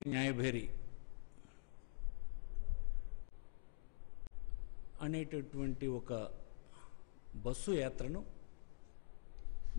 న్యాయభేరి అనేటటువంటి ఒక బస్సు యాత్రను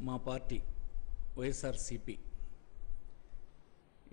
మా పార్టీ వైఎస్ఆర్సిపి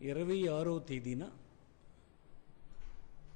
ఇరవై ఆరో తేదీన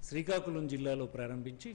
శ్రీకాకుళం జిల్లాలో ప్రారంభించి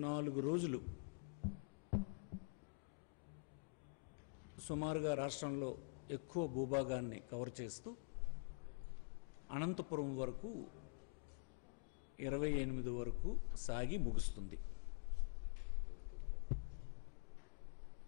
నాలుగు రోజులు సుమారుగా రాష్ట్రంలో ఎక్కువ భూభాగాన్ని కవర్ చేస్తూ అనంతపురం వరకు ఇరవై ఎనిమిది వరకు సాగి ముగుస్తుంది.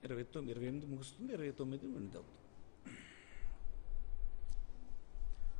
ఇరవై తొమ్మిది ఇరవై ఎనిమిది ముగుస్తుంది ఇరవై తొమ్మిది ఎనిమిది అవుతుంది.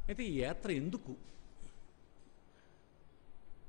అయితే ఈ యాత్ర ఎందుకు?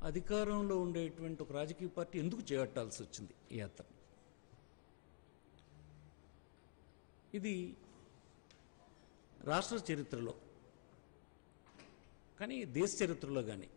అధికారంలో ఉండేటువంటి ఒక రాజకీయ పార్టీ ఎందుకు చేపట్టాల్సి వచ్చింది ఈ యాత్ర? ఇది రాష్ట్ర చరిత్రలో కానీ దేశ చరిత్రలో కానీ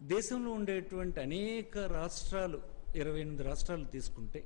దేశంలో ఉండేటువంటి అనేక రాష్ట్రాలు ఇరవై ఎనిమిది రాష్ట్రాలు తీసుకుంటే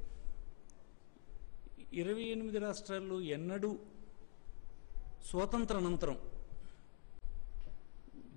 ఇరవై ఎనిమిది రాష్ట్రాల్లో ఎన్నడూ స్వాతంత్ర అనంతరం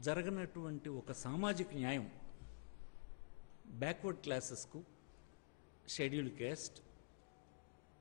జరగనటువంటి ఒక సామాజిక న్యాయం బ్యాక్వర్డ్ క్లాసెస్కు షెడ్యూల్ క్యాస్ట్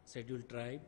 షెడ్యూల్ ట్రైబ్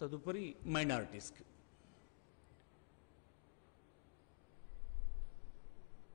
తదుపరి మైనారిటీస్కి.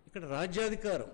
ఇక్కడ రాజ్యాధికారం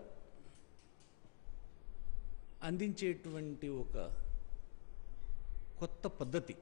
అందించేటువంటి ఒక కొత్త పద్ధతి.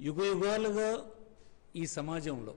యుగయుగాలుగా ఈ సమాజంలో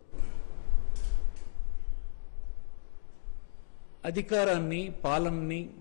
అధికారాన్ని పాలనని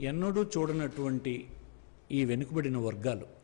ఎన్నడూ చూడనటువంటి ఈ వెనుకబడిన వర్గాలు.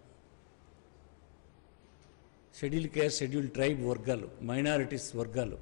షెడ్యూల్ క్యాస్ట్ షెడ్యూల్ ట్రైబ్ వర్గాలు మైనారిటీస్ వర్గాలు.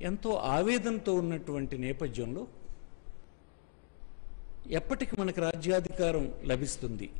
ఎంతో ఆవేదనతో ఉన్నటువంటి నేపథ్యంలో ఎప్పటికి మనకు రాజ్యాధికారం లభిస్తుంది.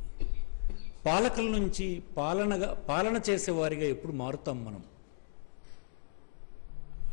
పాలకుల నుంచి పాలనగా పాలన చేసేవారిగా ఎప్పుడు మారుతాం మనం.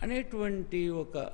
అనేటువంటి ఒక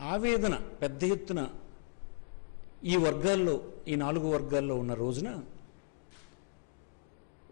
ఆవేదన పెద్ద ఎత్తున ఈ వర్గాల్లో ఈ నాలుగు వర్గాల్లో ఉన్న రోజున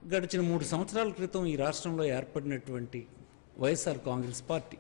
గడిచిన మూడు సంవత్సరాల క్రితం ఈ రాష్ట్రంలో ఏర్పడినటువంటి వైఎస్ఆర్ కాంగ్రెస్ పార్టీ.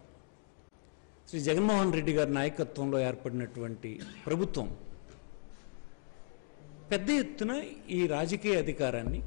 శ్రీ జగన్మోహన్ రెడ్డి గారి నాయకత్వంలో ఏర్పడినటువంటి ప్రభుత్వం. పెద్ద ఎత్తున ఈ రాజకీయ అధికారాన్ని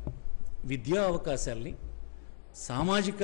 విద్యా అవకాశాల్ని సామాజిక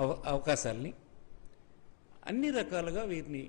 అవ అవకాశాల్ని అన్ని రకాలుగా వీరిని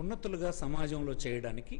ఉన్నతులుగా సమాజంలో చేయడానికి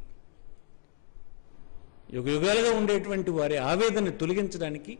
యుగ యుగాలుగా ఉండేటువంటి వారి ఆవేదన తొలగించడానికి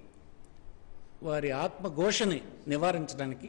వారి ఆత్మఘోషని నివారించడానికి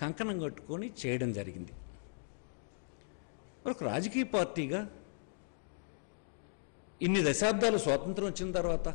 కంకణం కట్టుకొని చేయడం జరిగింది. ఒక రాజకీయ పార్టీగా ఇన్ని దశాబ్దాలు స్వాతంత్రం వచ్చిన తర్వాత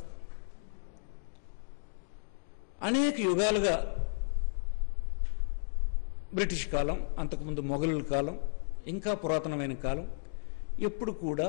అనేక యుగాలుగా బ్రిటిష్ కాలం అంతకుముందు మొఘలుల కాలం ఇంకా పురాతనమైన కాలం ఎప్పుడు కూడా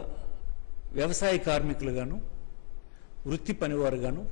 వ్యవసాయ కార్మికులుగాను వృత్తి పనివారుగాను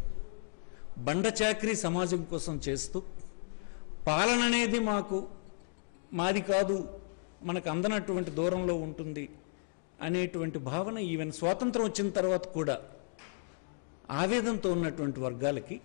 బండ చాకరీ సమాజం కోసం చేస్తూ పాలన అనేది మాకు మాది కాదు మనకు అందనటువంటి దూరంలో ఉంటుంది అనేటువంటి భావన ఈవెన్ స్వాతంత్రం వచ్చిన తర్వాత కూడా ఆవేదంతో ఉన్నటువంటి వర్గాలకి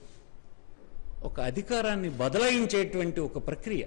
ఒక అధికారాన్ని బదలాయించేటువంటి ఒక ప్రక్రియ.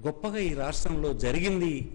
గొప్పగా ఈ రాష్ట్రంలో జరిగింది.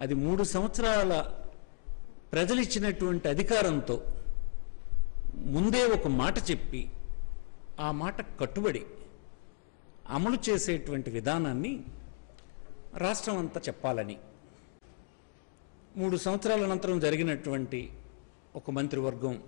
అది మూడు సంవత్సరాల ప్రజలు ఇచ్చినటువంటి అధికారంతో ముందే ఒక మాట చెప్పి ఆ మాట కట్టుబడి అమలు చేసేటువంటి విధానాన్ని రాష్ట్రం అంతా చెప్పాలని. మూడు సంవత్సరాల అనంతరం జరిగినటువంటి ఒక మంత్రివర్గం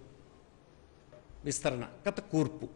విస్తరణ గత కూర్పు.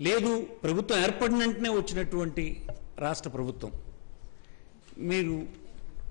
లేదు ప్రభుత్వం ఏర్పడిన వెంటనే వచ్చినటువంటి రాష్ట్ర ప్రభుత్వం. మీరు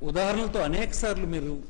ఉదాహరణలతో అనేకసార్లు మీరు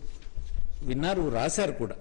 విన్నారు రాశారు కూడా.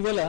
ఇవాళ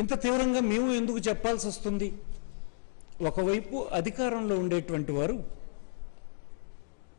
ఇంత తీవ్రంగా మేము ఎందుకు చెప్పాల్సి వస్తుంది? ఒకవైపు అధికారంలో ఉండేటువంటి వారు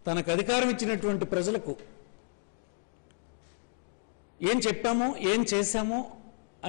తనకు అధికారం ఇచ్చినటువంటి ప్రజలకు ఏం చెప్పామో ఏం చేశామో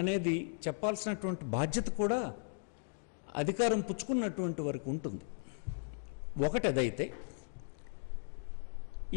అనేది చెప్పాల్సినటువంటి బాధ్యత కూడా అధికారం పుచ్చుకున్నటువంటి వరకు ఉంటుంది. ఒకటి అదైతే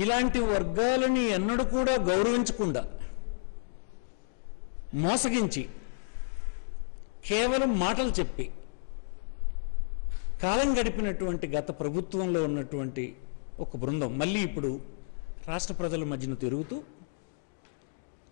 ఇలాంటి వర్గాలని ఎన్నడూ కూడా గౌరవించకుండా మోసగించి కేవలం మాటలు చెప్పి కాలం గడిపినటువంటి గత ప్రభుత్వంలో ఉన్నటువంటి ఒక బృందం మళ్ళీ ఇప్పుడు రాష్ట్ర ప్రజల మధ్యన తిరుగుతూ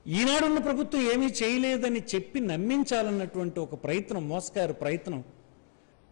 ఈనాడున్న ప్రభుత్వం ఏమీ చేయలేదని చెప్పి నమ్మించాలన్నటువంటి ఒక ప్రయత్నం మోసగారు ప్రయత్నం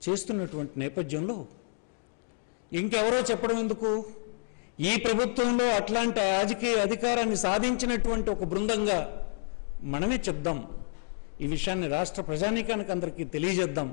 చేస్తున్నటువంటి నేపథ్యంలో ఇంకెవరో చెప్పడం ఎందుకు? ఈ ప్రభుత్వంలో అట్లాంటి రాజకీయ అధికారాన్ని సాధించినటువంటి ఒక బృందంగా మనమే చెప్దాం. ఈ విషయాన్ని రాష్ట్ర ప్రజానీకానికి అందరికీ తెలియజేద్దాం.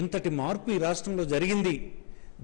ఇంతటి మార్పు ఈ రాష్ట్రంలో జరిగింది.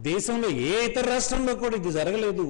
దేశంలో ఏ ఇతర రాష్ట్రంలో కూడా ఇది జరగలేదు.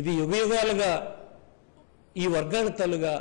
ఇది యుగయుగాలుగా ఈ వర్గాల తలుగా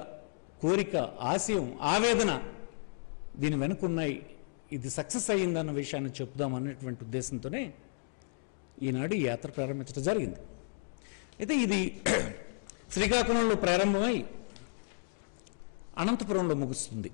కోరిక ఆశయం ఆవేదన దీని వెనుకున్నాయి ఇది సక్సెస్ అయ్యిందన్న విషయాన్ని చెప్దాం అన్నటువంటి ఉద్దేశంతోనే ఈనాడు ఈ యాత్ర ప్రారంభించడం జరిగింది. అయితే ఇది శ్రీకాకుళంలో ప్రారంభమై అనంతపురంలో ముగుస్తుంది.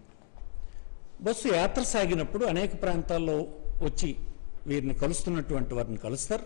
బస్సు యాత్ర సాగినప్పుడు అనేక ప్రాంతాల్లో వచ్చి వీరిని కలుస్తున్నటువంటి వారిని కలుస్తారు.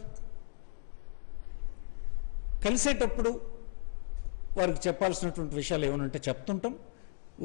కలిసేటప్పుడు వారికి చెప్పాల్సినటువంటి విషయాలు ఏమనంటే చెప్తుంటాం.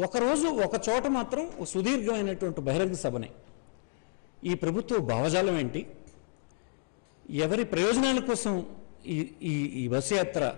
ఒకరోజు ఒక చోట మాత్రం సుదీర్ఘమైనటువంటి బహిరంగ సభనే. ఈ ప్రభుత్వ భావజాలం ఏంటి? ఎవరి ప్రయోజనాల కోసం ఈ ఈ ఈ బస్సు యాత్ర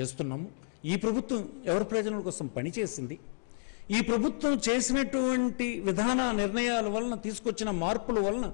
చేస్తున్నాము? ఈ ప్రభుత్వం ఎవరి ప్రయోజనాల కోసం పనిచేసింది? ఈ ప్రభుత్వం చేసినటువంటి విధాన నిర్ణయాల వలన తీసుకొచ్చిన మార్పుల వలన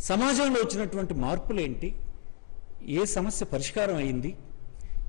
సమాజంలో వచ్చినటువంటి మార్పులు ఏంటి ఏ సమస్య పరిష్కారం అయింది?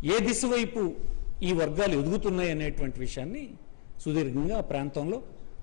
ఏ దిశ వైపు ఈ వర్గాలు ఎదుగుతున్నాయి అనేటువంటి విషయాన్ని సుదీర్ఘంగా ఆ ప్రాంతంలో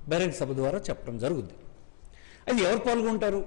బహిరంగ సభ ద్వారా చెప్పడం జరుగుద్ది. అది ఎవరు పాల్గొంటారు?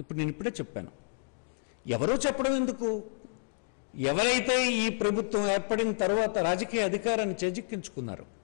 ఇప్పుడు నేను ఇప్పుడే చెప్పాను. ఎవరో చెప్పడం ఎందుకు? ఎవరైతే ఈ ప్రభుత్వం ఏర్పడిన తర్వాత రాజకీయ అధికారాన్ని చేజిక్కించుకున్నారు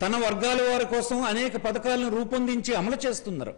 తన వర్గాల వారి కోసం అనేక పథకాలను రూపొందించి అమలు చేస్తున్నారు.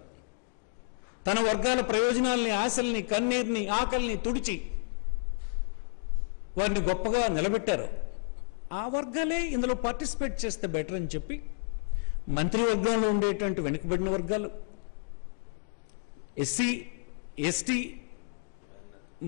తన వర్గాల ప్రయోజనాల్ని ఆశల్ని కన్నీరుని ఆకలిని తుడిచి వారిని గొప్పగా నిలబెట్టారు. ఆ వర్గాలే ఇందులో పార్టిసిపేట్ చేస్తే బెటర్ అని చెప్పి మంత్రివర్గంలో ఉండేటువంటి వెనుకబడిన వర్గాలు ఎస్సీ ఎస్టీ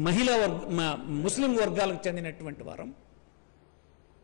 మహిళా వర్గ ముస్లిం వర్గాలకు చెందినటువంటి వారం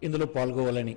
ఇందులో పాల్గొవాలని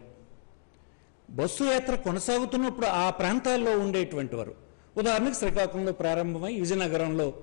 బస్సు యాత్ర కొనసాగుతున్నప్పుడు ఆ ప్రాంతాల్లో ఉండేటువంటి వారు. ఉదాహరణకు శ్రీకాకుళంలో ప్రారంభమై విజయనగరంలో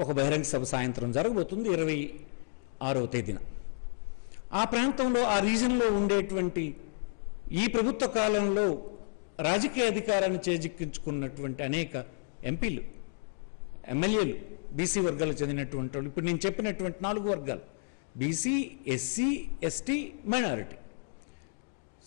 ఒక బహిరంగ సభ సాయంత్రం జరగబోతుంది ఇరవై ఆరవ తేదీన. ఆ ప్రాంతంలో ఆ రీజన్లో ఉండేటువంటి ఈ ప్రభుత్వ కాలంలో రాజకీయ అధికారాన్ని చేజిక్కించుకున్నటువంటి అనేక ఎంపీలు ఎమ్మెల్యేలు బీసీ వర్గాలకు చెందినటువంటి వాళ్ళు. ఇప్పుడు నేను చెప్పినటువంటి నాలుగు వర్గాలు. BC SC ST minority.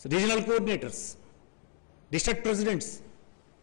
Regional coordinators district presidents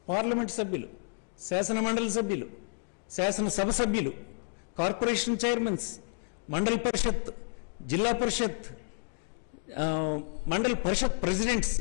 parliament సభ్యులు శాసన మండలి సభ్యులు శాసనసభ సభ్యులు కార్పొరేషన్ చైర్మన్స్ మండల్ పరిషత్ జిల్లా పరిషత్ మండల్ పరిషత్ ప్రెసిడెంట్స్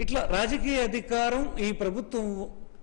ఇట్లా రాజకీయ అధికారం ఈ ప్రభుత్వం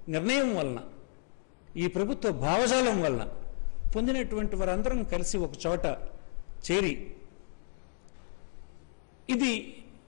నిర్ణయం వలన ఈ ప్రభుత్వ భావజాలం వలన పొందినటువంటి వారందరం కలిసి ఒక చోట చేరి ఇది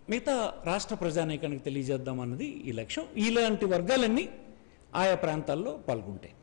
మిగతా రాష్ట్ర ప్రజానీకానికి తెలియజేద్దాం అన్నది ఈ లక్ష్యం. ఇలాంటి వర్గాలన్నీ ఆయా ప్రాంతాల్లో పాల్గొంటాయి.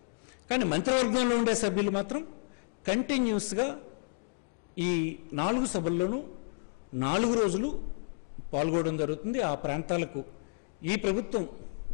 కానీ మంత్రివర్గంలో ఉండే సభ్యులు మాత్రం కంటిన్యూస్గా ఈ నాలుగు సభల్లోనూ నాలుగు రోజులు పాల్గొనడం జరుగుతుంది. ఆ ప్రాంతాలకు ఈ ప్రభుత్వం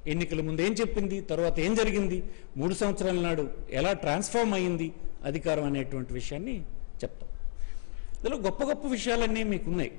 ఎన్నికల ముందు ఏం చెప్పింది తర్వాత ఏం జరిగింది మూడు సంవత్సరాల నాడు ఎలా ట్రాన్స్ఫార్మ్ అయ్యింది అధికారం అనేటువంటి విషయాన్ని చెప్తాం. ఇందులో గొప్ప గొప్ప విషయాలన్నీ మీకు ఉన్నాయి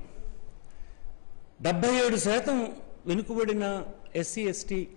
డెబ్బై ఏడు శాతం వెనుకబడిన ఎస్సీ ఎస్టీ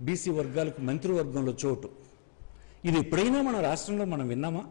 బీసీ వర్గాలకు మంత్రివర్గంలో చోటు. ఇది ఎప్పుడైనా మన రాష్ట్రంలో మనం విన్నామా?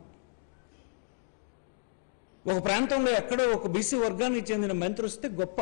ఒక ప్రాంతంలో ఎక్కడో ఒక బీసీ వర్గానికి చెందిన మంత్రి వస్తే గొప్ప.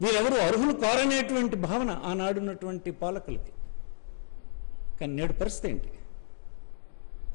వీరెవరు అర్హులు కారనేటువంటి భావన ఆనాడున్నటువంటి పాలకులకి. కానీ నేడు పరిస్థితి ఏంటి?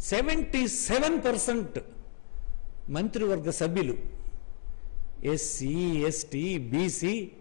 సెవెంటీ సెవెన్ పర్సెంట్ మంత్రివర్గ సభ్యులు ఎస్సీ ఎస్టీ బీసీ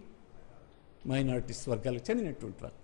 మైనారిటీస్ వర్గాలకు చెందినటువంటి వారు.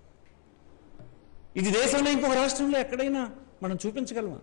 ఇది దేశంలో ఇంకొక రాష్ట్రంలో ఎక్కడైనా మనం చూపించగలమా?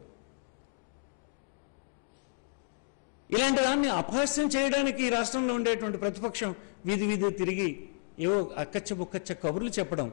ఇలాంటి దాన్ని అపహాస్యం చేయడానికి ఈ రాష్ట్రంలో ఉండేటువంటి ప్రతిపక్షం వీధి వీధి తిరిగి ఏవో అక్కచ్చ బుక్కచ్చ కబుర్లు చెప్పడం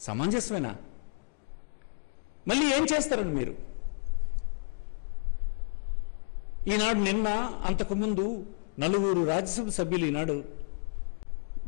సమంజసమేనా? మళ్ళీ ఏం చేస్తారండి మీరు? ఈనాడు నిన్న అంతకుముందు నలుగురు రాజ్యసభ సభ్యులు ఈనాడు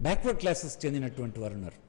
బ్యాక్వర్డ్ క్లాసెస్ చెందినటువంటి వారు ఉన్నారు.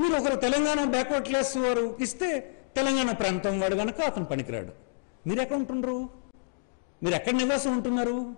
మీరు ఒకరు తెలంగాణ బ్యాక్వర్డ్ క్లాస్ వారు ఇస్తే తెలంగాణ ప్రాంతం వాడు కనుక అతను పనికిరాడు. మీరు ఎక్కడ ఉంటున్నారు మీరు ఎక్కడ నివాసం ఉంటున్నారు?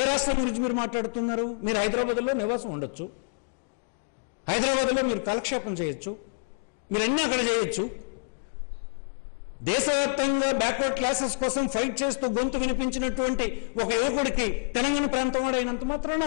ఏ రాష్ట్రం గురించి మీరు మాట్లాడుతున్నారు? మీరు హైదరాబాద్లో నివాసం ఉండొచ్చు. హైదరాబాద్లో మీరు కాలక్షేపం చేయొచ్చు. మీరు అన్నీ అక్కడ చేయొచ్చు. దేశవ్యాప్తంగా బ్యాక్వర్డ్ క్లాసెస్ కోసం ఫైట్ చేస్తూ గొంతు వినిపించినటువంటి ఒక యువకుడికి తెలంగాణ ప్రాంతం వాడు అయినంత మాత్రాన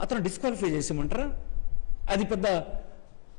అతను డిస్క్వాలిఫై చేసేమంటారా అది పెద్ద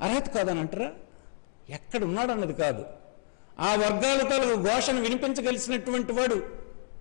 అర్హత కాదని అంటారా ఎక్కడ ఉన్నాడన్నది కాదు. ఆ వర్గాల తాలూకు ఘోషను వినిపించగలిసినటువంటి వాడు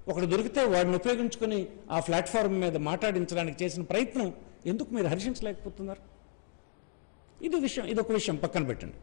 ఒకడు దొరికితే వాడిని ఉపయోగించుకొని ఆ ప్లాట్ఫామ్ మీద మాట్లాడించడానికి చేసిన ప్రయత్నం ఎందుకు మీరు హర్షించలేకపోతున్నారు? ఇది విషయం ఇదొక విషయం పక్కన పెట్టండి.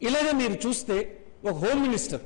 ఇలాగే మీరు చూస్తే ఒక హోమ్ మినిస్టర్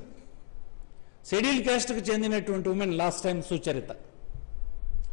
షెడ్యూల్ క్యాస్ట్కి చెందినటువంటి ఉమెన్ లాస్ట్ టైం సుచరిత.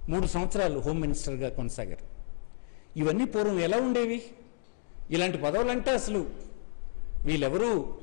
మూడు సంవత్సరాలు హోమ్ మినిస్టర్గా కొనసాగారు. ఇవన్నీ పూర్వం ఎలా ఉండేవి? ఇలాంటి పదవులంటే అసలు వీళ్ళెవరూ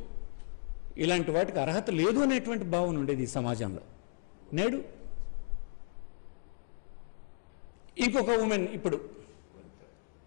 ఇలాంటి వాటికి అర్హత లేదు అనేటువంటి భావన ఉండేది ఈ సమాజంలో. నేడు ఇంకొక ఉమెన్ ఇప్పుడు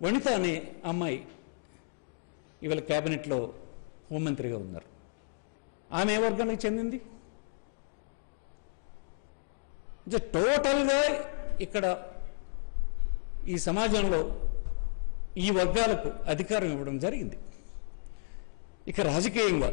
వనిత అనే అమ్మాయి ఇవాళ క్యాబినెట్లో హోంమంత్రిగా ఉన్నారు. ఆమె ఏ వర్గానికి చెందింది? అంటే టోటల్గా ఇక్కడ ఈ సమాజంలో ఈ వర్గాలకు అధికారం ఇవ్వడం జరిగింది. ఇక రాజకీయంగా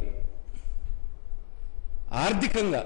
ఆర్థికంగా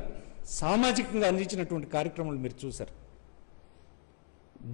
సామాజికంగా అందించినటువంటి కార్యక్రమాలు మీరు చూశారు.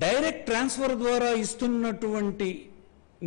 డైరెక్ట్ ట్రాన్స్ఫర్ ద్వారా ఇస్తున్నటువంటి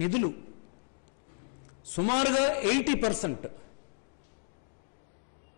నిధులు సుమారుగా ఎయిటీ పర్సెంట్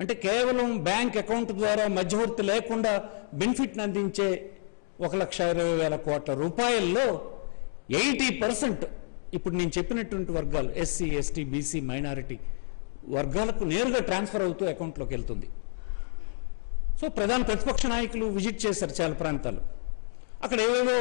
అంటే కేవలం బ్యాంక్ అకౌంట్ ద్వారా మధ్యవర్తి లేకుండా బెనిఫిట్ని అందించే ఒక లక్ష ఇరవై వేల కోట్ల రూపాయల్లో ఎయిటీ పర్సెంట్ ఇప్పుడు నేను చెప్పినటువంటి వర్గాలు ఎస్సీ ఎస్టీ బీసీ మైనారిటీ వర్గాలకు నేరుగా ట్రాన్స్ఫర్ అవుతూ అకౌంట్లోకి వెళ్తుంది. సో ప్రధాన ప్రతిపక్ష నాయకులు విజిట్ చేశారు చాలా ప్రాంతాలు. అక్కడ ఏవేవో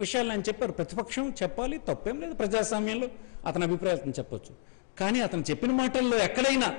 విషయాలు ఆయన చెప్పారు. ప్రతిపక్షం చెప్పాలి తప్పేం లేదు ప్రజాస్వామ్యంలో అతని అభిప్రాయాలను చెప్పొచ్చు. కానీ అతను చెప్పిన మాటల్లో ఎక్కడైనా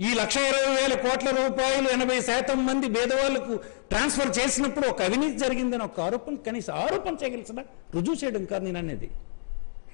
ఈ లక్ష ఇరవై వేల కోట్ల రూపాయలు ఎనభై శాతం మంది పేదవాళ్ళకు ట్రాన్స్ఫర్ చేసినప్పుడు ఒక అవినీతి జరిగిందని ఒక ఆరోపణ కనీసం ఆరోపణ చేయగలిసిన రుజువు చేయడం కాదు నేను అనేది.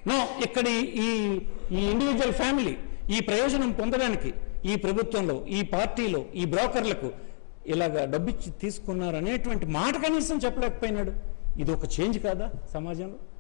నో ఇక్కడ ఈ- ఈ ఇండివిజువల్ ఫ్యామిలీ ఈ ప్రయోజనం పొందడానికి ఈ ప్రభుత్వంలో ఈ పార్టీలో ఈ బ్రోకర్లకు ఇలాగా డబ్బిచ్చి తీసుకున్నారు అనేటువంటి మాట కనీసం చెప్పలేకపోయినాడు. ఇది ఒక చేంజ్ కాదా సమాజంలో?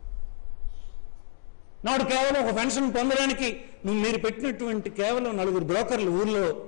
నాడు కేవలం ఒక పెన్షన్ పొందడానికి నువ్వు మీరు పెట్టినటువంటి కేవలం నలుగురు బ్రోకర్లు ఊర్లో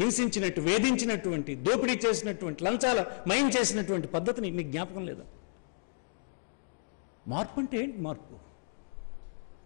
హింసించినట్టు వేధించినటువంటి దోపిడీ చేసినటువంటి లంచాల మయం చేసినటువంటి పద్ధతిని మీకు జ్ఞాపకం లేదా? మార్పు అంటే ఏంటి మార్పు?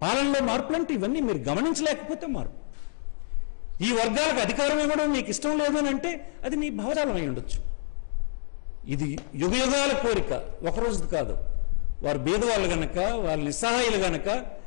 పాలనలో మార్పులు అంటే ఇవన్నీ మీరు గమనించలేకపోతే మార్పు. ఈ వర్గాలకు అధికారం ఇవ్వడం మీకు ఇష్టం లేదు అని అంటే అది నీ భావజాలం అయి ఉండొచ్చు. ఇది యుగయుగాల కోరిక. ఒకరోజుది కాదు. వారు బీదవాళ్ళు గనక వాళ్ళు నిస్సహాయులు గనక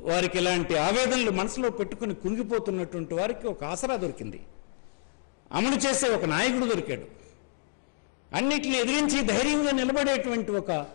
వారికి ఇలాంటి ఆవేదనలు మనసులో పెట్టుకుని కుంగిపోతున్నటువంటి వారికి ఒక ఆసరా దొరికింది. అమలు చేసే ఒక నాయకుడు దొరికాడు. అన్నిటిని ఎదిరించి ధైర్యంగా నిలబడేటువంటి ఒక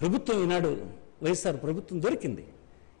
ప్రభుత్వం ఈనాడు వైఎస్ఆర్ ప్రభుత్వం దొరికింది.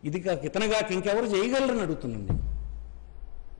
ఇది కాక ఇతనగాక ఇంకెవరు చేయగలరని అడుగుతున్నాను నేను.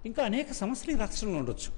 ఇంకా అనేక సమస్యలు ఈ రాష్ట్రంలో ఉండొచ్చు.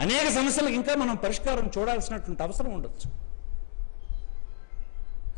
అనేక సమస్యలకు ఇంకా మనం పరిష్కారం చూడాల్సినటువంటి అవసరం ఉండొచ్చు.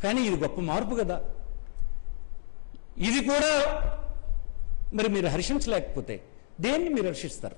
కానీ ఇది గొప్ప మార్పు కదా. ఇది కూడా మరి మీరు హర్షించలేకపోతే దేన్ని మీరు హర్షిస్తారు?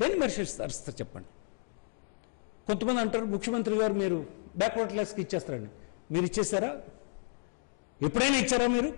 దేన్ని మీరు హర్షిస్తారు? హర్షిస్తారు చెప్పండి. కొంతమంది అంటారు ముఖ్యమంత్రి గారు మీరు బ్యాక్వర్డ్ క్లాస్కి ఇచ్చేస్తారండి మీరు ఇచ్చేసారా? ఎప్పుడైనా ఇచ్చారా మీరు?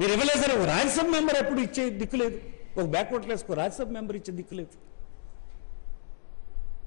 మీరు ఇవ్వలేదు సార్ ఒక రాజ్యసభ మెంబర్ ఎప్పుడు ఇచ్చే దిక్కు లేదు. ఒక బ్యాక్వర్డ్ క్లాస్కి రాజ్యసభ మెంబర్ ఇచ్చే దిక్కు లేదు.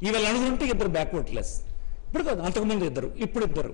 ఇవాళ అనుకుంటే ఇద్దరు బ్యాక్వర్డ్ క్లాస్ ఇప్పుడు కాదు అంతకుముందు ఇద్దరు ఇప్పుడు ఇద్దరు.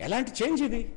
ఎలాంటి చేంజ్ ఇది?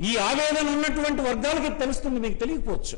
ఈ ఆవేదన ఉన్నటువంటి వర్గాలకి తెలుస్తుంది మీకు తెలియకపోవచ్చు.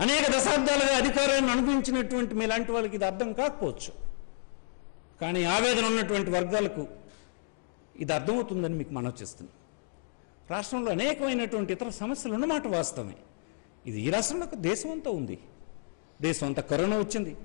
అనేక దశాబ్దాలుగా అధికారాన్ని అనుభవించినటువంటి మీలాంటి వాళ్ళకి ఇది అర్థం కాకపోవచ్చు. కానీ ఆవేదన ఉన్నటువంటి వర్గాలకు ఇది అర్థమవుతుందని మీకు మనవి చేస్తుంది రాష్ట్రంలో అనేకమైనటువంటి ఇతర సమస్యలు ఉన్నమాట వాస్తవమే. ఇది ఈ రాష్ట్రంలో దేశమంతా దేశం అంతా ఉంది. దేశం అంతా కరోనా వచ్చింది.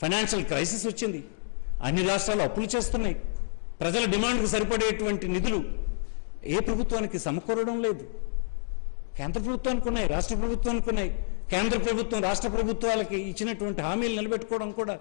ఫైనాన్షియల్ క్రైసిస్ వచ్చింది. అన్ని రాష్ట్రాలు అప్పులు చేస్తున్నాయి. ప్రజల డిమాండ్కు సరిపడేటువంటి నిధులు ఏ ప్రభుత్వానికి సమకూరడం లేదు. కేంద్ర ప్రభుత్వానికి ఉన్నాయి రాష్ట్ర ప్రభుత్వానికి ఉన్నాయి. కేంద్ర ప్రభుత్వం రాష్ట్ర ప్రభుత్వాలకి ఇచ్చినటువంటి హామీలు నిలబెట్టుకోవడం కూడా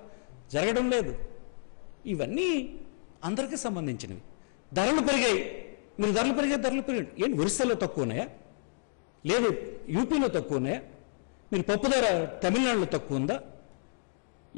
జరగడం లేదు. ఇవన్నీ అందరికీ సంబంధించినవి. ధరలు పెరిగాయి. మీరు ధరలు పెరిగే ధరలు పెరిగాయి. ఏంటి ఒరిస్సాలో తక్కువ ఉన్నాయా? లేదు యూపీలో తక్కువ ఉన్నాయా? మీరు పప్పు ధర తమిళనాడులో తక్కువ ఉందా?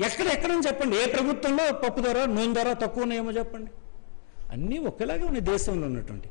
ఎక్కడ ఎక్కడని చెప్పండి. ఏ ప్రభుత్వంలో పప్పు ధర నూనె ధర తక్కువ ఉన్నాయేమో చెప్పండి. అన్నీ ఒకేలాగే ఉన్నాయి దేశంలో ఉన్నటువంటి.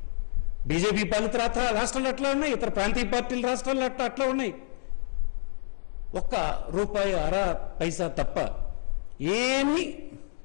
బీజేపీ పాలిత రాష్ట్రాలు అట్లా ఉన్నాయి ఇతర ప్రాంతీయ పార్టీల రాష్ట్రాలు అట్లా అట్లా ఉన్నాయి. ఒక్క రూపాయి అర పైసా తప్ప ఏమీ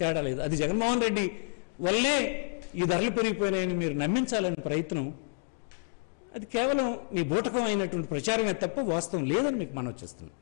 తేడా లేదు. అది జగన్మోహన్ రెడ్డి వల్లే ఈ ధరలు పెరిగిపోయినాయని మీరు నమ్మించాలనే ప్రయత్నం అది కేవలం మీ అయినటువంటి ప్రచారమే తప్ప వాస్తవం లేదని మీకు మనం వచ్చేస్తుంది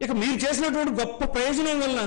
ఇక మీరు చేసినటువంటి గొప్ప ప్రయోజనం వలన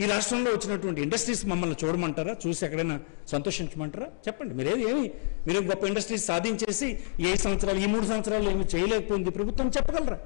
ఈ రాష్ట్రంలో వచ్చినటువంటి ఇండస్ట్రీస్ మమ్మల్ని చూడమంటారా? చూసి ఎక్కడైనా సంతోషించమంటారా? చెప్పండి. మీరేది ఏమి? మీరు గొప్ప ఇండస్ట్రీస్ సాధించేసి ఏ సంవత్సరాలు ఈ మూడు సంవత్సరాలు ఏమి చేయలేకపోయింది ప్రభుత్వం చెప్పగలరా?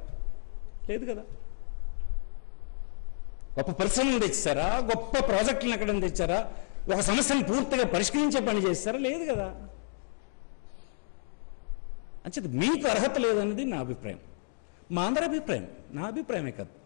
లేదు కదా. గొప్ప పరిశ్రమలు తెచ్చారా? గొప్ప ప్రాజెక్టులను ఎక్కడ తెచ్చారా? ఒక సమస్యను పూర్తిగా పరిష్కరించే పని చేస్తారా? లేదు కదా. అంచేది మీకు అర్హత లేదన్నది నా అభిప్రాయం. మా అందరి అభిప్రాయం. నా అభిప్రాయమే కాదు.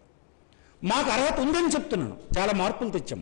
మాకు అర్హత ఉందని చెప్తున్నాను. చాలా మార్పులు తెచ్చాం.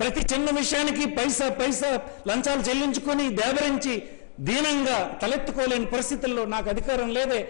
ప్రతి చిన్న విషయానికి పైసా పైసా లంచాలు చెల్లించుకొని దేవరించి దీనంగా తలెత్తుకోలేని పరిస్థితుల్లో నాకు అధికారం లేదే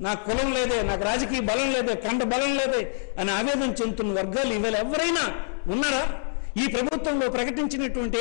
నాకు కులం లేదే నాకు రాజకీయ బలం లేదే కండ బలం లేదే అని ఆవేదన చెందుతున్న వర్గాలు ఇవాళ ఎవరైనా ఉన్నారా? ఈ ప్రభుత్వంలో ప్రకటించినటువంటి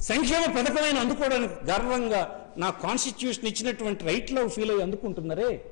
సంక్షేమ పథకమైన అందుకోవడానికి గర్వంగా నా కాన్స్టిట్యూషన్ ఇచ్చినటువంటి రైట్లో ఫీల్ అయ్యి అందుకుంటున్నారే?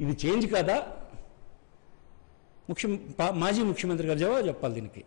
ఇది చేంజ్ కాదా? ముఖ్య మాజీ ముఖ్యమంత్రి గారు జవాబు చెప్పాలి దీనికి.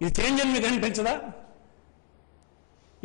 ఇది చేంజ్ అని మీకు అనిపించదా?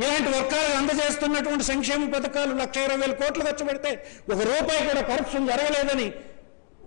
ఇలాంటి వర్గాలకు అందజేస్తున్నటువంటి సంక్షేమ పథకాలు లక్ష ఇరవై వేల కోట్లు ఖర్చు పెడితే ఒక రూపాయి కూడా కరప్షన్ జరగలేదని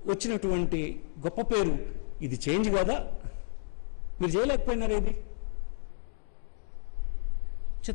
వచ్చినటువంటి గొప్ప పేరు ఇది చేంజ్ కదా? మీరు చేయలేకపోయినారు ఇది?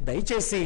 దయచేసి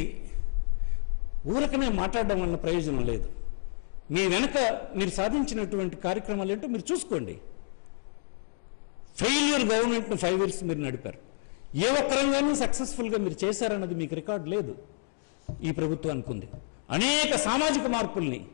ఊరకనే మాట్లాడడం వల్ల ప్రయోజనం లేదు. మీ వెనక మీరు సాధించినటువంటి కార్యక్రమాలు ఏంటో మీరు చూసుకోండి. ఫెయిల్యూర్ గవర్నమెంట్ను ఫైవ్ ఇయర్స్ మీరు నడిపారు. ఏ ఒక్క రంగానూ సక్సెస్ఫుల్గా మీరు చేశారన్నది మీకు రికార్డు లేదు. ఈ ప్రభుత్వానికి ఉంది. అనేక సామాజిక మార్పుల్ని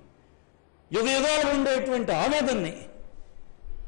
యుగ యుగాలు ఉండేటువంటి ఆవేదనని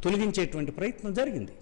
తొలగించేటువంటి ప్రయత్నం జరిగింది.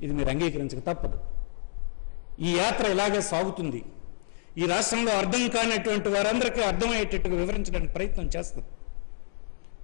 ఇది మీరు అంగీకరించక తప్పదు. ఈ యాత్ర ఇలాగే సాగుతుంది. ఈ రాష్ట్రంలో అర్థం కానటువంటి వారందరికీ అర్థమయ్యేటట్టుగా వివరించడానికి ప్రయత్నం చేస్తారు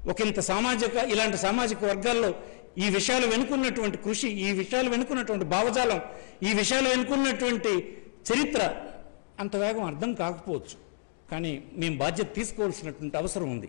ఒక ఇంత సామాజిక ఇలాంటి సామాజిక వర్గాల్లో ఈ విషయాలు వెనుకున్నటువంటి కృషి ఈ విషయాలు వెనుకున్నటువంటి భావజాలం ఈ విషయాలు వెనుకున్నటువంటి చరిత్ర అంత వేగం అర్థం కాకపోవచ్చు. కానీ మేము బాధ్యత తీసుకోవాల్సినటువంటి అవసరం ఉంది.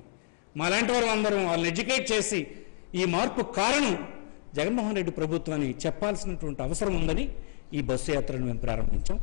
మాలాంటి వారు అందరం వాళ్ళని ఎడ్యుకేట్ చేసి ఈ మార్పు కారణం జగన్మోహన్ రెడ్డి ప్రభుత్వాన్ని చెప్పాల్సినటువంటి అవసరం ఉందని ఈ బస్సు యాత్రను మేము ప్రారంభించాం.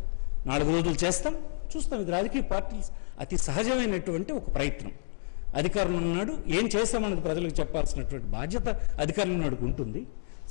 నాలుగు రోజులు చేస్తాం. చూస్తాం. ఇది రాజకీయ పార్టీ అతి సహజమైనటువంటి ఒక ప్రయత్నం. అధికారులు ఉన్నాడు ఏం చేస్తామన్నది ప్రజలకు చెప్పాల్సినటువంటి బాధ్యత అధికారం ఉన్నాడుకు ఉంటుంది.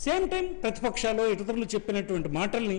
సేమ్ టైం ప్రతిపక్షాలు ఇతరులు చెప్పినటువంటి మాటల్ని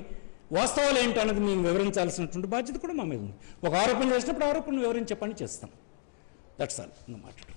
వాస్తవాలు ఏంటి అన్నది మేము వివరించాల్సినటువంటి బాధ్యత కూడా మా మీద ఉంది. ఒక ఆరోపణ చేసినప్పుడు ఆరోపణను వివరించే పని చేస్తాం. దట్స్ ఆల్ నువ్వు మాట్లాడు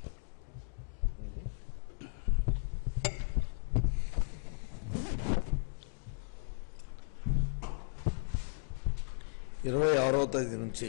ఇరవై ఆరవ తేదీ నుంచి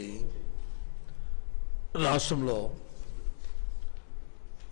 రాష్ట్రంలో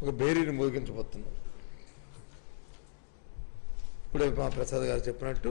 ఒక బేరీని మోగించబోతున్నాం. ఇప్పుడే మా ప్రసాద్ గారు చెప్పినట్టు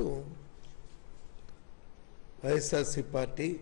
వైఎస్ఆర్సీ పార్టీ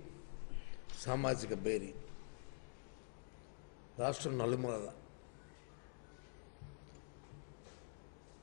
సామాజిక బేరీ. రాష్ట్రం నలుమూలల.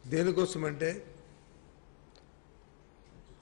దేనికోసమంటే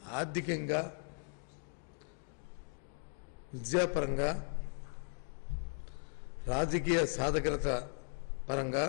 ఆర్థికంగా విద్యాపరంగా రాజకీయ సాధకత పరంగా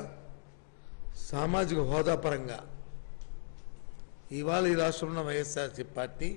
సామాజిక హోదా పరంగా ఇవాళ ఈ రాష్ట్రంలో వైఎస్ఆర్సీ పార్టీ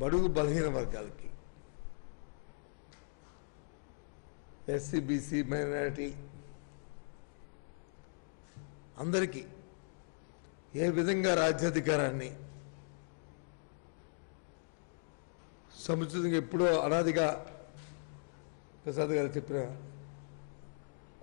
బడుగు బలహీన వర్గాలకి ఎస్సీ బీసీ మైనారిటీ అందరికీ ఏ విధంగా రాజ్యాధికారాన్ని సముచితంగా ఎప్పుడో అనాదిగా ప్రసాద్ గారు చెప్పిన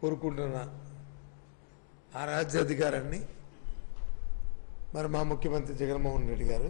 కోరుకుంటున్న ఆ రాజ్యాధికారాన్ని మరి మా ముఖ్యమంత్రి జగన్మోహన్ రెడ్డి గారు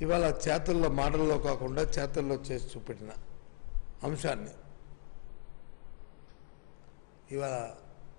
ఇవాళ చేతల్లో మాటల్లో కాకుండా చేతల్లో చేసి చూపెట్టిన అంశాన్ని ఇవాళ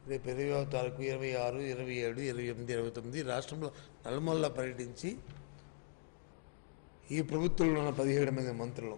రేపు ఇరవై తారీఖు ఇరవై ఆరు ఇరవై ఏడు ఇరవై ఎనిమిది ఇరవై తొమ్మిది రాష్ట్రంలో నలుమూలలా పర్యటించి ఈ ప్రభుత్వంలో ఉన్న పదిహేడు మంది మంత్రులు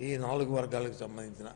ఈ నాలుగు వర్గాలకు సంబంధించిన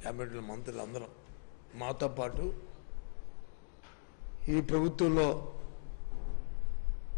క్యాబినెట్లో మంత్రులు అందరం. మాతో పాటు ఈ ప్రభుత్వంలో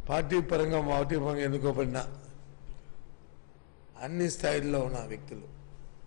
పార్టీ పరంగా పార్టీ పరంగా ఎన్నుకోబడిన అన్ని స్థాయిల్లో ఉన్న వ్యక్తులు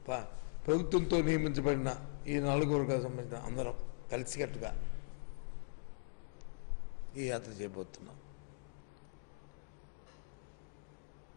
ప- ప్రభుత్వంతో నియమించబడిన ఈ నాలుగు సంబంధించిన అందరం కలిసికట్టుగా ఈ యాత్ర చేయబోతున్నాం.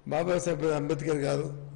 బాబాసాహెబ్ అంబేద్కర్ గారు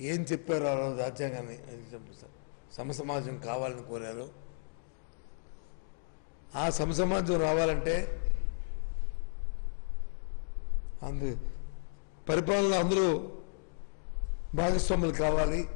ఏం చెప్పారో ఆ రోజు రాజ్యాంగాన్ని సమసమాజం కావాలని కోరారు. ఆ సమసమాజం రావాలంటే అందు పరిపాలన అందరూ భాగస్వాములు కావాలి.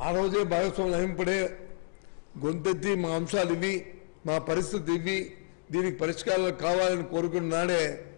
ఆ రోజే భాగస్వాములు అయింపడే గొంతెత్తి మా అంశాలు ఇవి మా పరిస్థితి ఇవి దీనికి పరిష్కారాలు కావాలని కోరుకున్న నాడే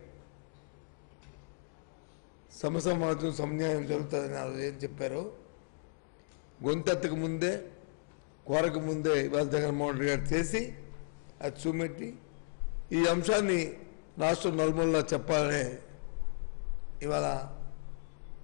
సమసమాజం సమన్యాయం జరుగుతుందని వాళ్ళు ఏం చెప్పారు? గొంతెత్తకు ముందే కోరక ముందే ఇవాళ జగన్మోహన్ రెడ్డి గారు చేసి అది చూపెట్టి ఈ అంశాన్ని రాష్ట్రం నలుమూలలో చెప్పాలనే ఇవాళ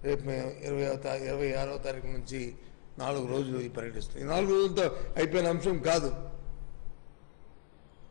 రేపు మేము ఇరవై ఇరవై ఆరో తారీఖు నుంచి నాలుగు రోజులు ఈ పర్యటిస్తుంది. ఈ నాలుగు రోజులతో అయిపోయిన అంశం కాదు.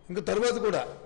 ఇంకా తర్వాత కూడా.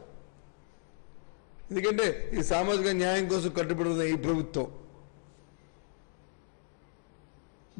ఎందుకంటే ఈ సామాజిక న్యాయం కోసం కట్టుబడి ఉన్న ఈ ప్రభుత్వం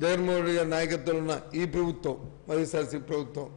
జగన్మోహన్ రెడ్డి గారి నాయకత్వంలో ఉన్న ఈ ప్రభుత్వం వైఎస్ఆర్సీ ప్రభుత్వం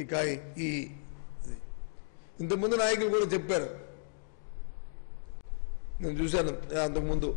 ఈ ఈ ఇంతకుముందు నాయకులు కూడా చెప్పారు. నేను చూశాను అంతకుముందు.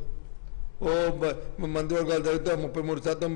ఓ మంత్రివర్గాలు జరిగితే ముప్పై మూడు శాతం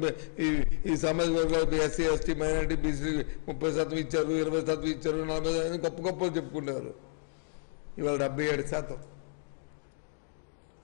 ఈ ఈ సామాజిక వర్గాలకు ఎస్సీ ఎస్టీ మైనార్టీ బీసీ ముప్పై శాతం ఇచ్చారు ఇరవై శాతం ఇచ్చారు నలభై శాతం గొప్ప గొప్పలు చెప్పుకునేవారు. ఇవాళ డెబ్బై ఏడు శాతం.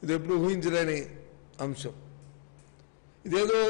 ఇది ఎప్పుడు ఊహించలేని అంశం. ఇదేదో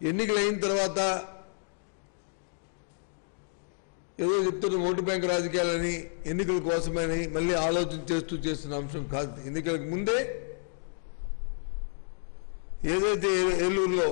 ఎన్నికలు అయిన తర్వాత ఏదో చెప్తున్న ఓటు బ్యాంక్ రాజకీయాలని ఎన్నికల కోసమని మళ్ళీ ఆలోచన చేస్తూ చేస్తున్న అంశం కాదు. ఎన్నికలకు ముందే ఏదైతే ఏ- ఏలూరులో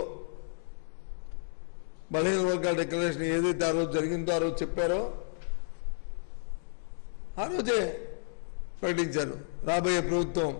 బలహీన వర్గాల డిక్లరేషన్ ఏదైతే ఆ రోజు జరిగిందో ఆ రోజు చెప్పారో ఆ రోజే ప్రకటించారు. రాబోయే ప్రభుత్వం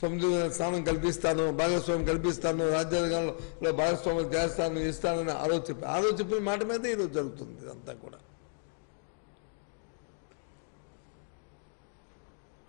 సముద్ర స్థానం కల్పిస్తాను భాగస్వామ్యం కల్పిస్తాను రాజ్యాంగంలో భాగస్వామ్యం చేస్తాను ఇస్తానని ఆ రోజు మాట మీద ఈరోజు జరుగుతుంది ఇదంతా కూడా.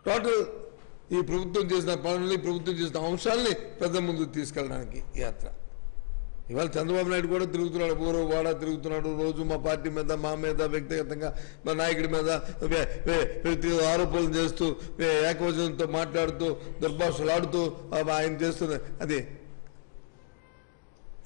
టోటల్ ఈ ప్రభుత్వం చేసిన పనుల్ని ప్రభుత్వం చేసిన అంశాలని పెద్ద ముందు తీసుకెళ్ళడానికి యాత్ర. ఇవాళ చంద్రబాబు నాయుడు కూడా తిరుగుతున్నాడు. ఊరు వాడ తిరుగుతున్నాడు. రోజు మా పార్టీ మీద మా మీద వ్యక్తిగతంగా మా నాయకుడి మీద వే- వే- ఆరోపణలు చేస్తూ ఏకవచనంతో మాట్లాడుతూ దుర్భాషలు ఆడుతూ ఆయన చేస్తున్న అది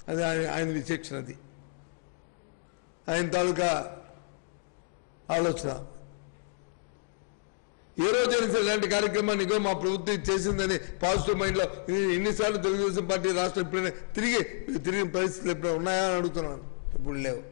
అది ఆయన ఆయన విచక్షణ అది. ఆయన తాలూకా ఆలోచన. ఏ రోజైనా ఇలాంటి కార్యక్రమాన్ని ఇంకో మా ప్రభుత్వం చేసిందని పాజిటివ్ మైండ్లో ఇది ఎన్నిసార్లు తెలుగుదేశం పార్టీ రాష్ట్రం ఎప్పుడైనా తిరిగి తిరిగిన పరిస్థితులు ఎప్పుడైనా ఉన్నాయా అని అడుగుతున్నాను. ఇప్పుడు లేవు.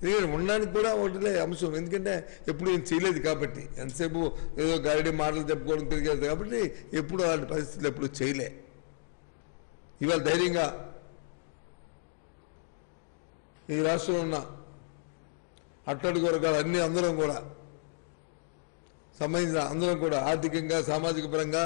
ఎందుకంటే ఉండడానికి కూడా ఒకటిలే అంశం. ఎందుకంటే ఎప్పుడు ఏం చేయలేదు కాబట్టి. ఎంతసేపు ఏదో గాడి మాటలు చెప్పుకోవడం తిరిగేది కాబట్టి ఎప్పుడు అలాంటి పరిస్థితులు ఎప్పుడు చేయలే. ఇవాళ ధైర్యంగా ఈ రాష్ట్రంలో ఉన్న అట్టడుగు వర్గాలు అన్ని అందరం కూడా సంబంధించిన అందరం కూడా ఆర్థికంగా సామాజిక పరంగా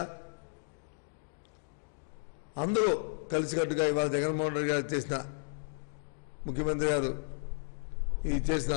అందరూ కలిసికట్టుగా ఇవాళ జగన్మోహన్ రెడ్డి గారు చేసిన ముఖ్యమంత్రి గారు ఈ చేసిన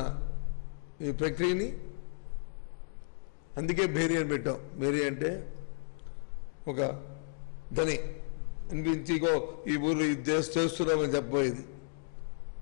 ఈ ప్రక్రియని అందుకే భేరీ అని పెట్టాం. భేరీ అంటే ఒక ధని అనిపించి ఇగో ఈ ఊరు ఇది చేస్తున్నామని చెప్పబోయేది.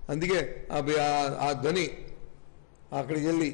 అందుకే ఆ ధని ఆ- ఆ ధ్వని అక్కడికి వెళ్ళి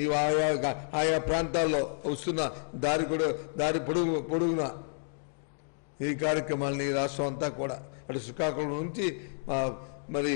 ఈ ఆయా ఆయా ప్రాంతాల్లో వస్తున్న దారి కూడా దారి పొడుగు పొడుగున ఈ కార్యక్రమాలని రాష్ట్రం అంతా కూడా అటు శ్రీకాకుళం నుంచి మరి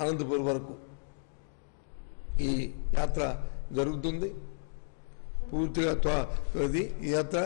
అనంతపూర్ అనంతపురం వరకు ఈ యాత్ర జరుగుతుంది. పూర్తిగా ఇది ఈ యాత్ర.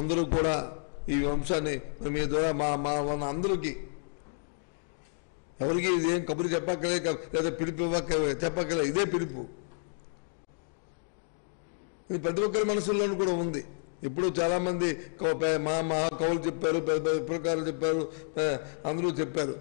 అందరూ కూడా ఈ వంశాన్ని మీ ద్వారా మా మా అందరికీ ఎవరికి ఇది ఏం కబురు చెప్పక్కలే లేదా పిలుపు ఇవ్వక్క చెప్పక్కలే ఇదే పిలుపు. ఇది ప్రతి ఒక్కరి మనసుల్లోనూ కూడా ఉంది. ఇప్పుడు చాలామంది మా పే- మా కవులు చెప్పారు పెద్ద పెద్ద పురకారులు చెప్పారు అందరూ చెప్పారు.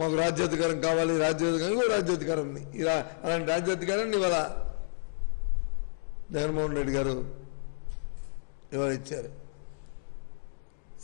మాకు రాజ్యాధికారం కావాలి రాజ్యాధికారం ఇంకో రాజ్యాధికారం ఉంది. ఇలా అలాంటి రాజ్యాధికారాన్ని ఇవాళ జగన్మోహన్ రెడ్డి గారు ఇవాళ ఇచ్చారు?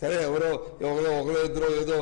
సరే ఎవరో ఎవరో ఒకరో ఇద్దరు ఏదో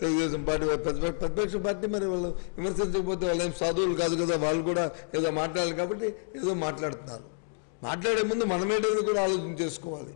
తెలుగుదేశం పార్టీ ప్రతిపక్ష పార్టీ మరి వాళ్ళు విమర్శించకపోతే వాళ్ళు ఏం సాధువులు కాదు కదా వాళ్ళు కూడా ఏదో మాట్లాడాలి కాబట్టి ఏదో మాట్లాడుతున్నారు. మాట్లాడే ముందు మనమేటది కూడా ఆలోచన చేసుకోవాలి.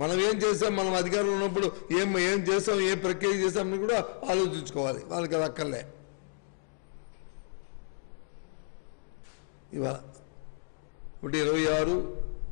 మనం ఏం చేసాం మనం అధికారంలో ఉన్నప్పుడు ఏం ఏం చేసాం ఏ ప్రక్రియ చేసామని కూడా ఆలోచించుకోవాలి. వాళ్ళకి అది అక్కర్లే. ఇవాళ ఒకటి ఇరవై ఆరు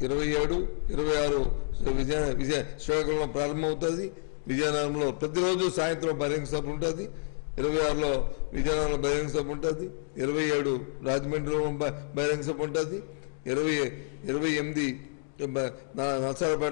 ఇరవై ఏడు ఇరవై ఆరు విజయ విజయ శ్రీకాకుళంలో ప్రారంభమవుతుంది. విజయనగరంలో ప్రతిరోజు సాయంత్రం బహిరంగ సభ ఉంటుంది. ఇరవై ఆరులో విజయనగరంలో బహిరంగ సభ ఉంటుంది. ఇరవై ఏడు రాజమండ్రిలో బహిరంగ సభ ఉంటుంది. ఇరవై ఇరవై ఎనిమిది బ-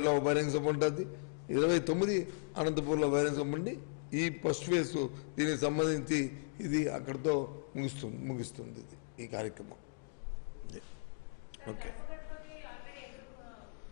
ఒక బహిరంగ సభ ఉంటుంది. ఇరవై తొమ్మిది అనంతపూర్లో బహిరంగ సభ ఉండి ఈ ఫస్ట్ ఫేస్ దీనికి సంబంధించి ఇది అక్కడితో ముగిస్తుంది ముగిస్తుంది ఇది ఈ కార్యక్రమం. ఓకే ఒకటితోటి ఆల్రెడీ ఎదురు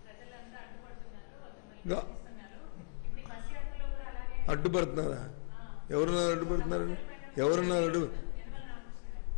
ప్రజలంతా అడ్డుపడుతున్నారు కొంతమంది గా- ఇస్తున్నారు ఇప్పుడు ఈ బస్ యాత్రలో కూడా అలాగే అడ్డుపడుతున్నారా? ఎవరున్నారు అడ్డుపడుతున్నారు ఎవరున్నారు అడ్డు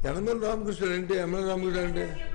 యనమల రామకృష్ణ అంటే యనమల రామకృష్ణ అంటే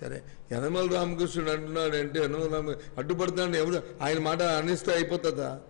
సరే యనమల రామకృష్ణుడు అంటున్నాడు అంటే యనమల రామ అడ్డుపడుతున్నాడు ఎవరు? ఆయన మాట అనిస్తే అయిపోతుందా?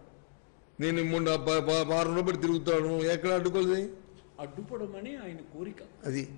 నేను మూడు వారం రూపాయలు తిరుగుతాను ఎక్కడ అడ్డుకోలేదు? అడ్డుపడమని ఆయన కోరిక. అది.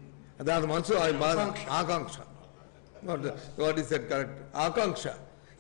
దాని మనసు ఆయన బాధ. ఆకాంక్ష. What is that correct? ఆకాంక్ష.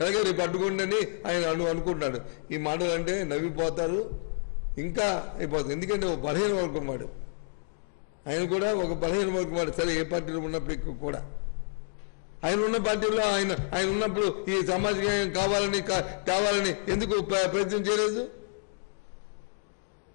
అలాగే రేపు అడ్డుకోండి ఆయన అను అనుకుంటున్నాడు. ఈ మాటలు అంటే నవ్విపోతారు ఇంకా అయిపోతుంది ఎందుకంటే ఒక బలహీన వర్గం వాడు. ఆయన కూడా ఒక బలహీన వర్గం వాడు. సరే ఏ పార్టీలో ఉన్నప్పటికీ కూడా. ఆయన ఉన్న పార్టీలో ఆయన ఆయన ఉన్నప్పుడు ఈ సామాజిక కావాలని కావాలని ఎందుకు ప్రయత్నం చేయలేదు?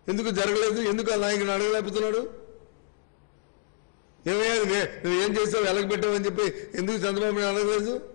ఎందుకు జరగలేదు? ఎందుకు ఆ నాయకుని అడగలేకపోతున్నాడు? ఏమయ్యా నువ్వు ఏం చేసావు? అని చెప్పి ఎందుకు చంద్రబాబు నాయుడు అడగలేదు?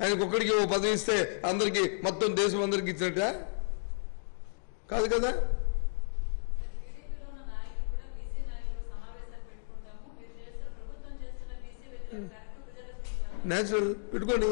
ఆయనకు ఒక్కడికి ఓ పదవి ఇస్తే అందరికి మొత్తం దేశం అందరికి ఇచ్చినట్ట? కాదు కదా? నేచురల్ పెట్టుకోండి.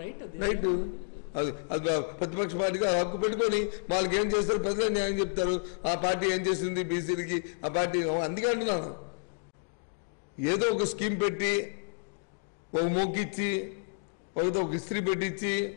రైట్ అది. రైట్. అది అది ప్రతిపక్ష పార్టీగా హక్కు పెట్టుకొని వాళ్ళకి ఏం చేస్తారు? ప్రజలే న్యాయం చెప్తారు. ఆ పార్టీ ఏం చేసింది బీసీలకి? ఆ పార్టీ అందుకే అంటున్నాను. ఏదో ఒక స్కీమ్ పెట్టి ఒక మోకిచ్చి ఒకతో ఒక ఇస్త్రీ పెట్టించి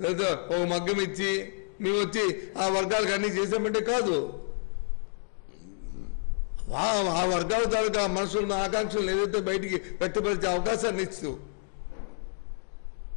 లేదా ఒక మగ్గం ఇచ్చి మేము వచ్చి ఆ వర్గాలకు అన్ని చేసామంటే కాదు. ఆ- ఆ వర్గాల తాలూకా మనుషులను ఆకాంక్షలను ఆకాంక్షలు ఏదైతే బయటికి వ్యక్తపరిచే అవకాశాన్ని ఇస్తూ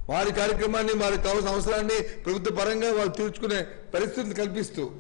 వారి కార్యక్రమాన్ని వారికి కావాల్సిన అవసరాన్ని ప్రభుత్వ పరంగా వాళ్ళు తీర్చుకునే పరిస్థితిని కల్పిస్తూ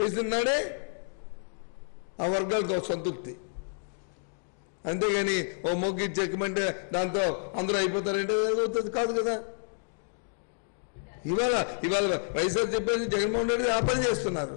చేసినాడే ఆ వర్గాలకు సంతృప్తి. అంతేగాని ఓ మొగ్గు చెక్కమంటే దాంతో అందరూ అయిపోతారంటే కాదు కదా. ఇవాళ ఇవాళ వైఎస్ఆర్ చెప్పేసి జగన్మోహన్ రెడ్డి ఆ పని చేస్తున్నారు.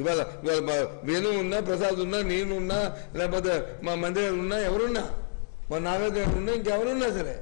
ఇవాళ ఇవాళ వేణు ఉన్నా ప్రసాద్ ఉన్నా నేను ఉన్నా లేకపోతే మా మందిరాలు ఉన్నా ఎవరున్నా మా నాగార్జున ఉన్నా ఇంకెవరున్నా సరే.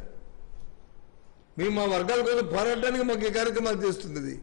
మేము మా వర్గాల కోసం పోరాడడానికి మాకు ఈ కార్యక్రమాలు చేస్తుంది ఇది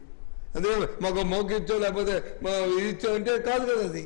మాకు మౌకి ఇచ్చో లేకపోతే మా ఇది ఇచ్చో అంటే కాదు కదా అది.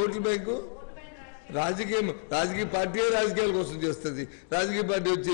ఓట్ల బ్యాంకు? రాజకీయం రాజకీయ పార్టీయే రాజకీయాల కోసం చేస్తుంది? రాజకీయ పార్టీ వచ్చి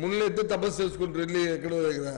ముళ్ళు ఎత్తే తపస్సు చేసుకుంటారు వెళ్ళి ఎక్కడో దగ్గర.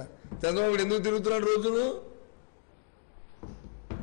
చంద్రబాబు ఎందుకు తిరుగుతున్నాడు రోజును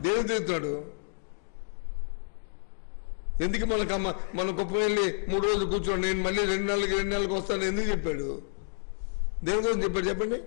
దేనికి తిరుగుతున్నాడు? ఎందుకు మనకు అమ్మ మన గొప్ప వెళ్ళి మూడు రోజులు కూర్చోండి నేను మళ్ళీ రెండు నెలలకి రెండు నెలలకు వస్తాను ఎందుకు చెప్పాడు? దేని కోసం చెప్పాడు చెప్పండి.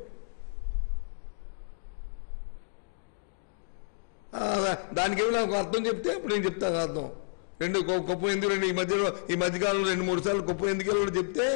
దానికి ఏమి నాకు అర్థం చెప్తే అప్పుడు నేను చెప్తాను అర్థం. రెండు గొప్ప ఎందుకు రెండు? ఈ మధ్యలో ఈ మధ్యకాలంలో రెండు మూడు సార్లు గొప్ప ఎందుకు వెళ్ళాడు చెప్తే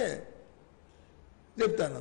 చెప్తాను.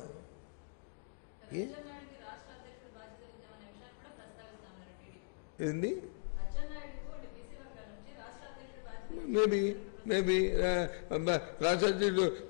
కూడా ఏంది? మేబీ. మేబీ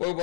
ఒక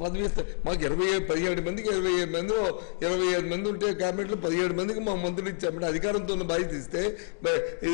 పదవి ఇస్తే మాకు ఇరవై పదిహేడు మందికి ఇరవై ఏడు మంది ఇరవై ఏడు మంది ఉంటే క్యాబినెట్లో పదిహేడు మందికి మా మంత్రులు ఇచ్చామంటే అధికారంతో ఉన్న బాధ్యత ఇస్తే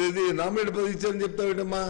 ఇది నామినేట్ పదవి ఇచ్చారని చెప్తావేటమ్మా?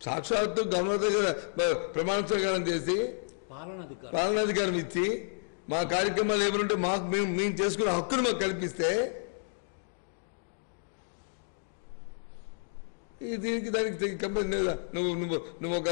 సాక్షాత్తు గవర్నర్ దగ్గర ప్రమాణ స్వీకారం చేసి పాలనాధికారం. పాలనాధికారం ఇచ్చి మా కార్యక్రమాలు ఏమైనా మాకు మేము మేము చేసుకునే హక్కును మాకు కల్పిస్తే దీనికి దానికి కంపెనీ నువ్వు నువ్వు నువ్వు ఒక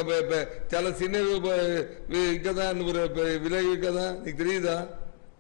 చాలా సీనియర్ కదా? నువ్వు విలేవి కదా? నీకు తెలియదా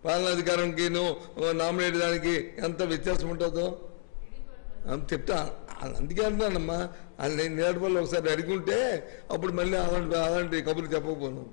పాలనాధికారానికి నువ్వు నామినేట్ దానికి ఎంత వ్యత్యాసం ఉంటుందో? అని చెప్తా అందుకే అంటున్నానమ్మా. అది నేను నేర్పల్లి ఒకసారి అడుగుంటే అప్పుడు మళ్ళీ అలాంటి అలాంటి కబుర్లు చెప్పకపోను.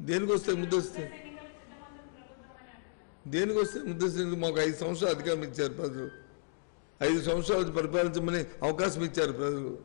దేనికి వస్తే ముద్ద వస్తే? దేనికి వస్తే ముద్ద మాకు ఐదు సంవత్సరాలు అధికారం ఇచ్చారు ప్రజలు. ఐదు సంవత్సరాలు పరిపాలించమని అవకాశం ఇచ్చారు ప్రజలు.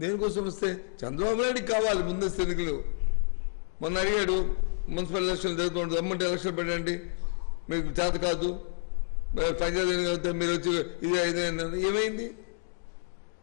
దేనికోసం వస్తే చంద్రబాబు నాయుడికి కావాలి ముందస్తు ఎన్నికలు. మొన్న అడిగాడు మున్సిపల్ ఎలక్షన్ జరుగుతుంది రమ్మంటే ఎలక్షన్ పెట్టండి. మీకు చేత కాదు. పంచాయతీ ఎన్నికలు మీరు వచ్చి ఇది ఇదే ఏమైంది?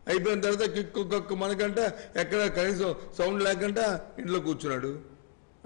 అయిపోయిన తర్వాత కిక్కు కక్కు మనకంట ఎక్కడ కనీసం సౌండ్ లేకుండా ఇంట్లో కూర్చున్నాడు.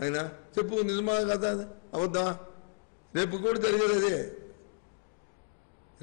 ఆయన చెప్పు నిజమా కదా? అవద్దా? రేపు కూడా జరిగేది అదే.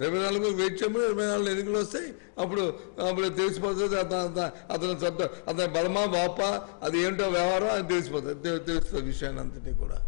ఇరవై నాలుగు వెయిట్ చేయమని ఇరవై నాలుగు ఎన్నికలు వస్తాయి. అప్పుడు అప్పుడు తెలిసిపోతుంది అతను సొంత అతని బలమా బాప అది ఏంటో వ్యవహారం అని తెలిసిపోతుంది. తెలుస్తుంది విషయాన్ని అంతటి కూడా.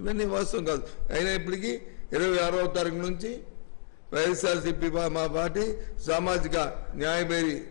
ఇవన్నీ వాస్తవం కాదు. అయినా ఇప్పటికీ ఇరవై ఆరవ తారీఖు నుంచి వైఎస్ఆర్సీపీ పా- మా పార్టీ సామాజిక న్యాయమేరి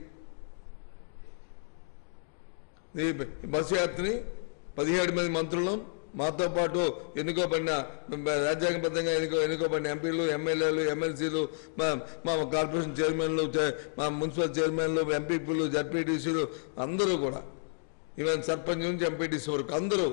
బస్సు యాత్రని పదిహేడు మంది మంత్రులు మాతో పాటు ఎన్నుకోబడిన రాజ్యాంగబద్ధంగా ఎన్నుకో ఎన్నుకోబడిన ఎంపీలు ఎమ్మెల్యేలు ఎమ్మెల్సీలు మా మా కార్పొరేషన్ చైర్మన్లు మా మున్సిపల్ చైర్మన్లు ఎంపీపీలు జడ్పీటీసీలు అందరూ కూడా ఈవెన్ సర్పంచ్ నుంచి ఎంపీటీసీ వరకు అందరూ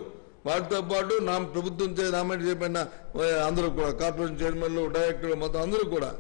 వాటితో పాటు నా ప్రభుత్వం చే నామినేట్ చేయబడిన అందరూ కూడా కార్పొరేషన్ చైర్మన్లు డైరెక్టర్లు మొత్తం అందరూ కూడా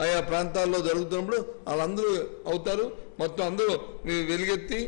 ఆయా ప్రాంతాల్లో జరుగుతున్నప్పుడు వాళ్ళందరూ అవుతారు. మొత్తం అందరూ వెలుగెత్తి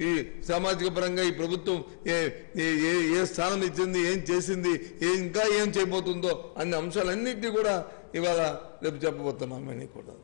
ఈ సామాజిక పరంగా ఈ ప్రభుత్వం ఏ ఏ- స్థానం ఇచ్చింది ఏం చేసింది ఇంకా ఏం చేయబోతుందో అన్ని అంశాలన్నింటినీ కూడా ఇవాళ రేపు చెప్పబోతున్నాం అని కూడా.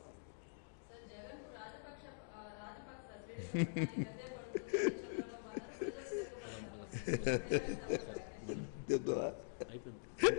సార్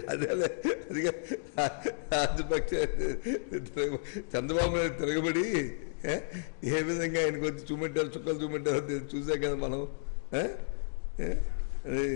అదే అదిగా రాజపక్ష చంద్రబాబు నాయుడు తిరగబడి ఏ, ఏ విధంగా ఆయనకు వచ్చి చూపెట్టారు? చుక్కలు చూపెట్టారు? చూసాం కదా మనం.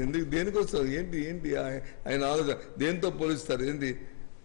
ఎందుకు దేనికి వస్తారు? ఏంటి? ఏంటి? ఆయన ఆలోచన. దేంతో పోలిస్తారు? ఏంటి?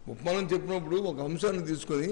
ఉపమానం చెప్పినప్పుడు ఒక అంశాన్ని తీసుకొని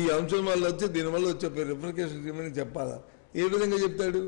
ఈ అంశం వల్ల వచ్చి దీనివల్ల వచ్చే రిఫ్రికేషన్ చేయమని చెప్పాలా? ఏ విధంగా చెప్తాడు?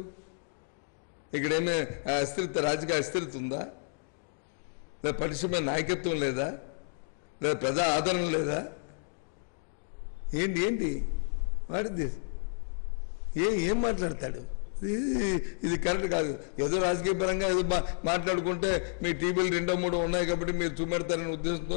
ఇక్కడ ఏమైనా అస్థిరత రాజకీయ అస్థిరత ఉందా? లేదా పటిష్టమైన నాయకత్వం లేదా? లేదా ప్రజా ఆదరణ లేదా? ఏంటి? ఏంటి? వాడిది ఏ ఏం మాట్లాడతాడు? ఇది ఇది కరెక్ట్ కాదు. ఏదో రాజకీయ పరంగా ఏదో మా- మాట్లాడుకుంటే మీ టీవీలు రెండో మూడో ఉన్నాయి కాబట్టి మీరు చూపెడతారనే ఉద్దేశంతో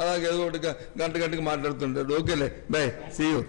అలాగే ఏదో ఒకటి గంట గంటకి మాట్లాడుతుంటాడు. ఓకేలే బాయ్ సీ యూ